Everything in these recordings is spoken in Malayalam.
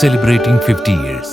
celebrating 50 years.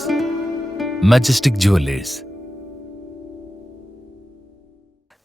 Majestic Jewelers.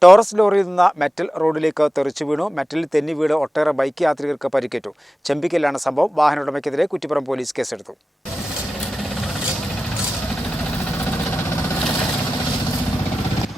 Taurus ലോറിയിൽ നിന്ന് മെറ്റൽ റോഡിലേക്ക് തെറിച്ചു വീണു. മെറ്റലിൽ തെന്നി വീട് ഒട്ടേറെ ബൈക്ക് യാത്രികർക്ക് പരിക്കേറ്റു. ചെമ്പിക്കലാണ് സംഭവം. വാഹന ഉടമയ്ക്കെതിരെ കുറ്റിപ്പുറം പോലീസ് കേസെടുത്തു.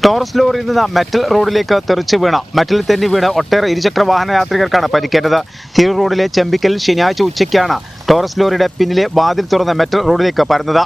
ടോറസ് ലോറിയിൽ നിന്ന് മെറ്റൽ റോഡിലേക്ക് തെറിച്ചു വീണ മെറ്റൽ തെന്നി വീണ് ഒട്ടേറെ ഇരുചക്ര വാഹന യാത്രികർക്കാണ് പരിക്കേറ്റത്. തിരൂർ റോഡിലെ ചെമ്പിക്കൽ ശനിയാഴ്ച ഉച്ചയ്ക്കാണ് ടോറസ് ലോറിയുടെ പിന്നിലെ വാതിൽ തുറന്ന മെറ്റൽ റോഡിലേക്ക് പരന്നത്.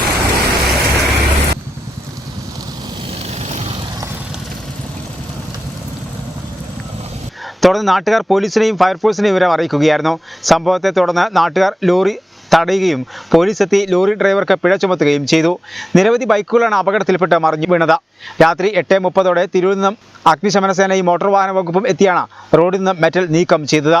തുടർന്ന് നാട്ടുകാർ പോലീസിനെയും ഫയർഫോഴ്സിനെയും വിവരം അറിയിക്കുകയായിരുന്നു. സംഭവത്തെ തുടർന്ന് നാട്ടുകാർ ലോറി തടയുകയും പോലീസ് എത്തി ലോറി ഡ്രൈവർക്ക് പിഴ ചുമത്തുകയും ചെയ്തു. നിരവധി ബൈക്കുകളാണ് അപകടത്തിൽപ്പെട്ട് മറിഞ്ഞു വീണത്. രാത്രി എട്ട് മുപ്പതോടെ തിരൂരിൽ നിന്നും അഗ്നിശമന സേനയും മോട്ടോർ വാഹന വകുപ്പും എത്തിയാണ് റോഡിൽ നിന്ന് മെറ്റൽ നീക്കം ചെയ്തത്.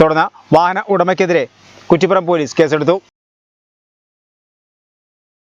തുടർന്ന് വാഹന ഉടമയ്ക്കെതിരെ കുറ്റിപ്പുറം പോലീസ് കേസെടുത്തു.